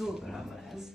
super abraço.